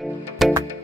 Música